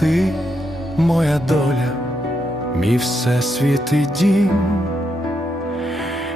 ти моя доля, мій всесвіт і дім.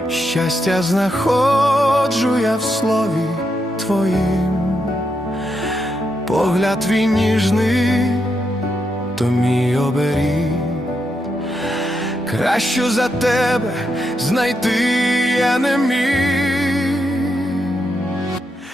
Щастя знаходжу я в слові твоїм, погляд твій ніжний, то мій оберіг. Кращу за тебе знайти я не міг.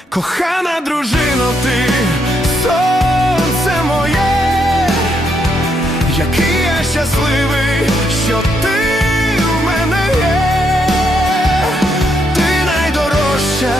Кохана дружино, щасливий, що ти в мене є, ти найдорожча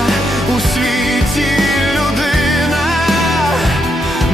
у світі людина,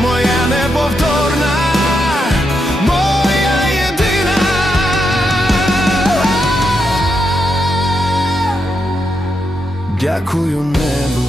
моя неповторна, моя єдина. Дякую небу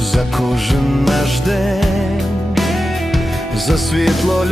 за кожен наш день, за світло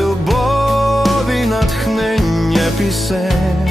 любові, натхнення пісень.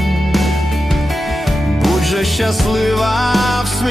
Будь же щаслива, всміхайся,